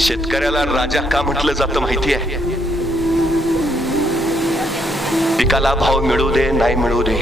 शेतकऱ्याला राजा का म्हटलं जातं माहिती आहे? पिकाला भाव मिळू दे नाही मिळू दे.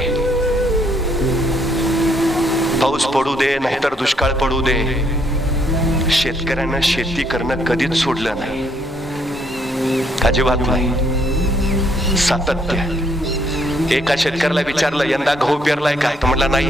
पाऊस पडू दे नाहीतर दुष्काळ पडू दे. शेतकऱ्यानं शेती करणं कधीच सोडलं नाही. अजिबात नाही. सातत्य. एका शेतकऱ्याला विचारलं यंदा गहू पेरलाय काय तर म्हणला नाही.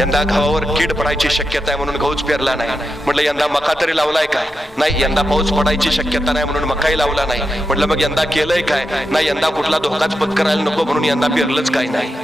यंदा गव्हावर कीड पडायची शक्यता आहे म्हणून गहूच पेरला नाही. म्हटलं यंदा मका तरी लावलाय काय नाही यंदा पाऊस पडायची शक्यता नाही म्हणून मकाही लावला नाही. म्हटलं मग यंदा केलंय काय? नाही यंदा कुठला धोकाच पत्करायला नको म्हणून यंदा पेरलंच काय नाही.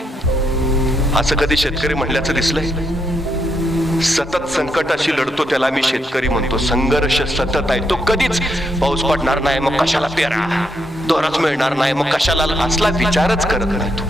असं कधी शेतकरी म्हणल्याचं दिसलंय? सतत संकटाशी लढतो त्याला मी शेतकरी म्हणतो. संघर्ष सतत आहे. तो कधीच पाऊस पडणार नाही मग कशाला पेरा? दोरच मिळणार नाही मग कशाला? असला विचारच करत नाही तो.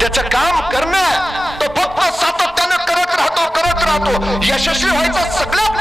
त्याचं काम करणं तो फक्त सातत्यानं करत राहतो करत राहतो. यशस्वी व्हायचा सगळ्यात